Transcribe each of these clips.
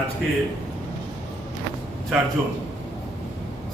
আজকে চারজন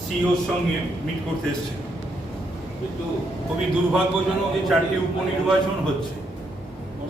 সিইওর সঙ্গে মিট করতে এসছে খুবই দুর্ভাগ্যজনক যে চারটি উপনির্বাচন হচ্ছে।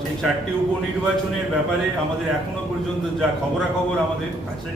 সেই চারটি উপনির্বাচনের ব্যাপারে আমাদের এখনও পর্যন্ত যা খবরাখবর আমাদের আছে,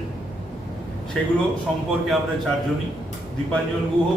সেগুলো সম্পর্কে আমরা চারজনই। দীপাঞ্জন গুহ,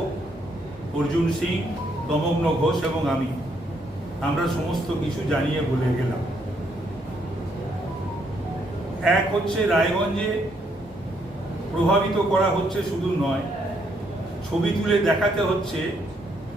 অর্জুন সিং তমগ্ন ঘোষ এবং আমি। আমরা সমস্ত কিছু জানিয়ে বলে গেলাম। এক হচ্ছে রায়গঞ্জে প্রভাবিত করা হচ্ছে শুধু নয়, ছবি তুলে দেখাতে হচ্ছে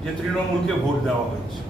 যে তৃণমূলকে ভোট দেওয়া হয়েছে।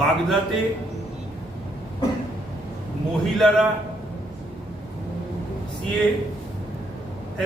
বাগদাতে মহিলারা সিএ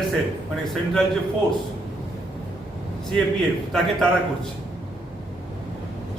এসএফ মানে সেন্ট্রাল যে ফোর্স সিএপিএফ তাকে তারা করছে।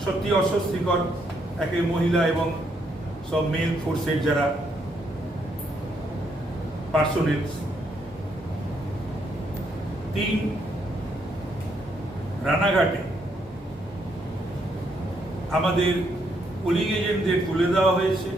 সত্যি অস্বস্তিকর একে মহিলা এবং সব মেল ফোর্সের যারা পার্সোনেলস তিন রানাঘাটে আমাদের পুলিং এজেন্টদের তুলে দেওয়া হয়েছে।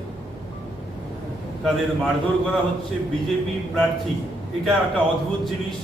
তাদের মারধর করা হচ্ছে। বিজেপি প্রার্থী, এটা একটা অদ্ভুত জিনিস।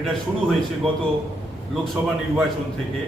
এটা শুরু হয়েছে গত লোকসভা নির্বাচন থেকে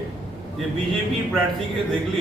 যে বিজেপি প্রার্থীকে দেখলে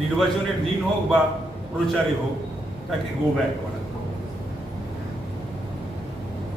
নির্বাচনের দিন হোক বা প্রচারে হোক, তাকে গো ব্যাক করা।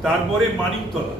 তারপরে মানিকতলা।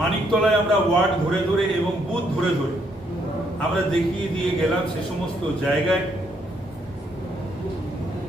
মানিকতলায় আমরা ওয়ার্ড ধরে ধরে এবং বুথ ধরে ধরে আমরা দেখিয়ে দিয়ে গেলাম সে সমস্ত জায়গায়।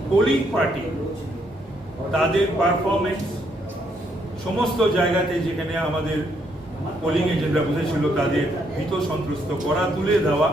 পোলিং পার্টি তাদের পারফরমেন্স সমস্ত জায়গাতে যেখানে আমাদের পোলিং এজেন্টরা বসেছিল, তাদের ভীত সন্ত্রস্ত করা, তুলে দেওয়া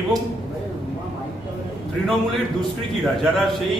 এবং তৃণমূলের দুষ্কৃতীরা, যারা সেই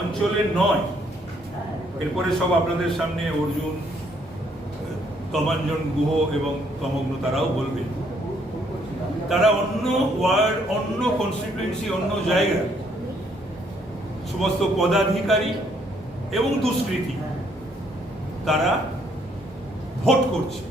অঞ্চলের নয়, এরপরে সব আপনাদের সামনে অর্জুন, তমাঞ্জন গুহ এবং তমগ্ন তারাও বলবে। তারা অন্য ওয়ার্ড, অন্য কনস্টিটুয়েন্সি অন্য জায়গায় সমস্ত পদাধিকারী এবং দুষ্কৃতী, তারা ভোট করছে।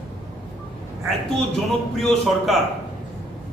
এত জনপ্রিয় সরকার,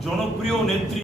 জনপ্রিয় নেত্রী